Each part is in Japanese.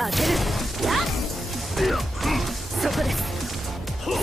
当てる。そこです。そこ。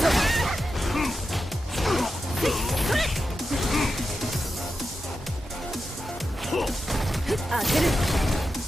当てる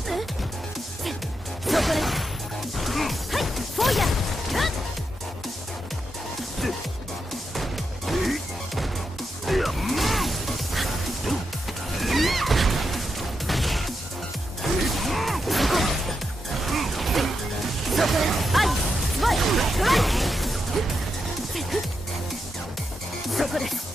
そこ。ですはい。フォーヤー。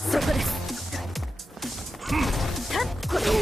そこですたっこれは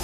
い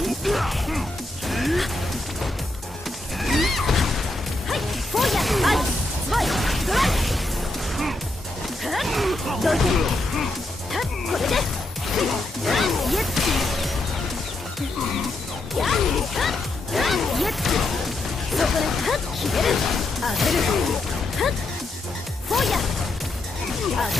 当て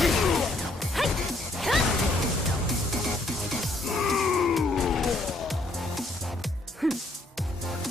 る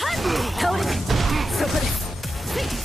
倒れ。そこです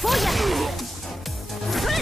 フォイヤそれ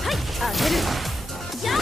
はい上げるやっ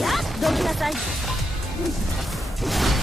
やっどきなさい Thank you.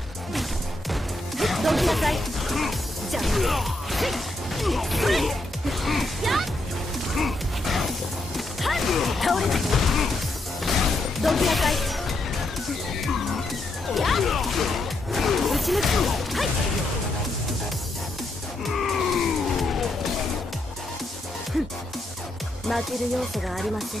負ける要素がありません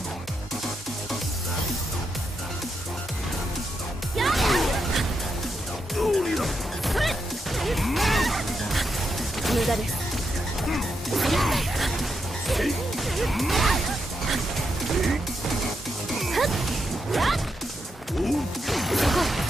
やどうだそれ無駄です。そこ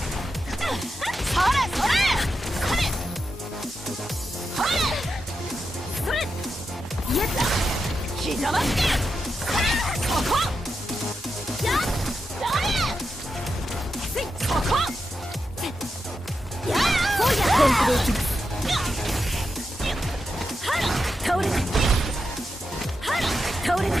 倒れ。ない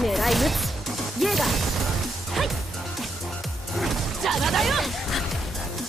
狙い撃つイーガーよ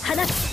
放つい。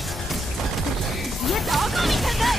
えどこ見たんだい。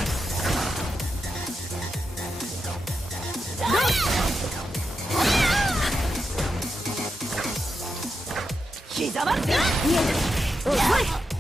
刻まって見えたおい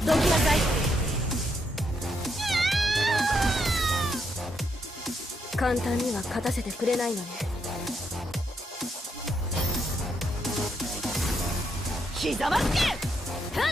どきなさい。簡単には勝たせてくれない。のね刻まって打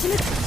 ち抜く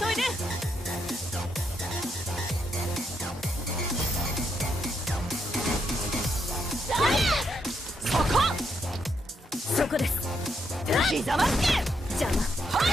出直しといでそこ。そこです。刻まって邪魔。ほら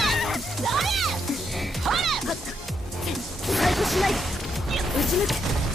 ほらはっ。しない。打ち抜く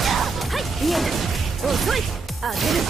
はい見えない遅い。当てる。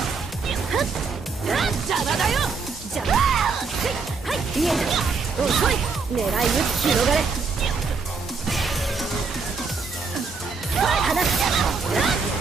はっ邪魔だよ邪魔はい見えない遅い。狙い撃つ広がれ。放つ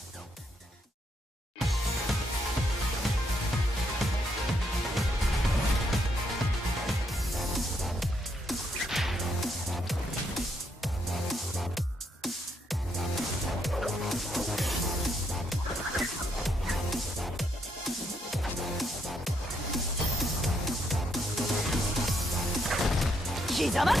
刻まって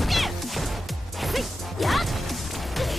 せいやっそれ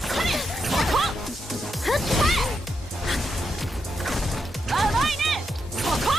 それそこはっ甘いねそこ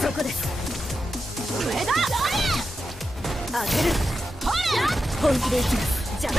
そこです上だ。当てるほら本気でいきますじゃあ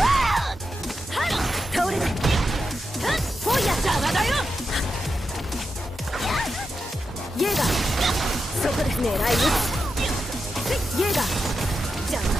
倒れないフォイヤ邪魔だ。よイェーガそこで狙い撃つイェーガ邪魔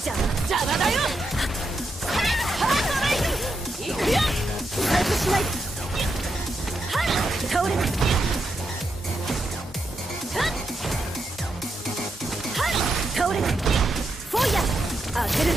邪魔邪魔だよ行くよ回復しない倒れない倒れないフォイヤ当てる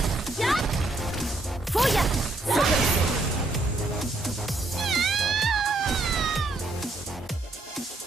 フォイヤそこです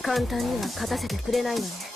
簡単には勝たせてくれないのね。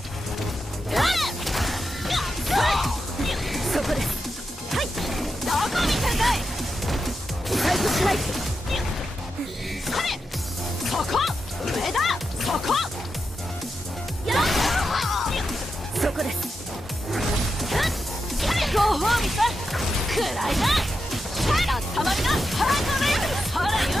くらいなシャラたまりなハートレイブほらよ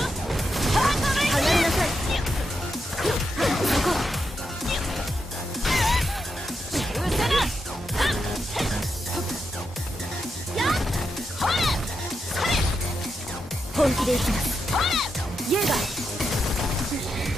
ハートレイブ離れなさいそこうせなやっほらそれ本気でいきますほらイェーガー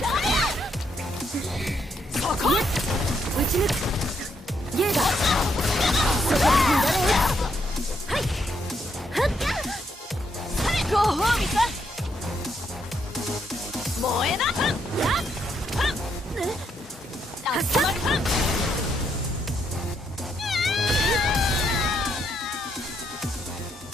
誰やそこ。打ち抜くイェーガーそこで乱れはご褒美さ燃えなさんやっはらねあっさりはら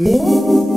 おお